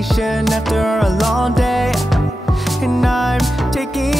vacation after a long day. And I'm taking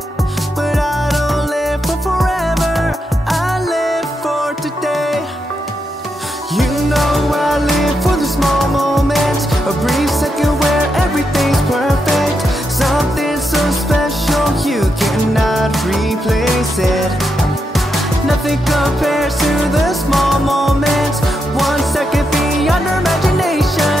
Nothing compares to the small moments. One second beyond our imagination.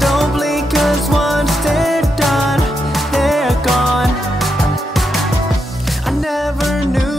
Don't blink, cause once they're done, they're gone. I never knew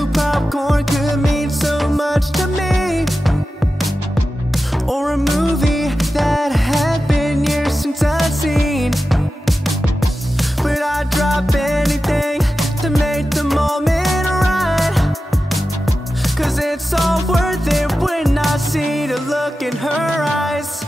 look in her eyes.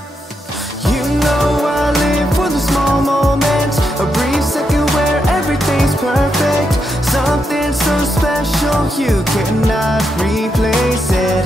You know I live for the small moments, a brief second where everything's perfect. Something so special you cannot replace it.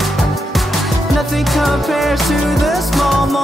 Nothing compares to the small moments.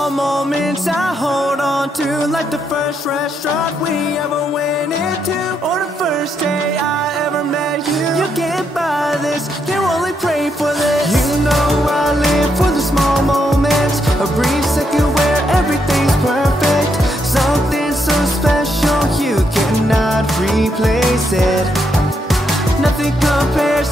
Small moments I hold on to, like the first restaurant we ever went into, or the first day I ever met you. You can't buy this, you only pray for this.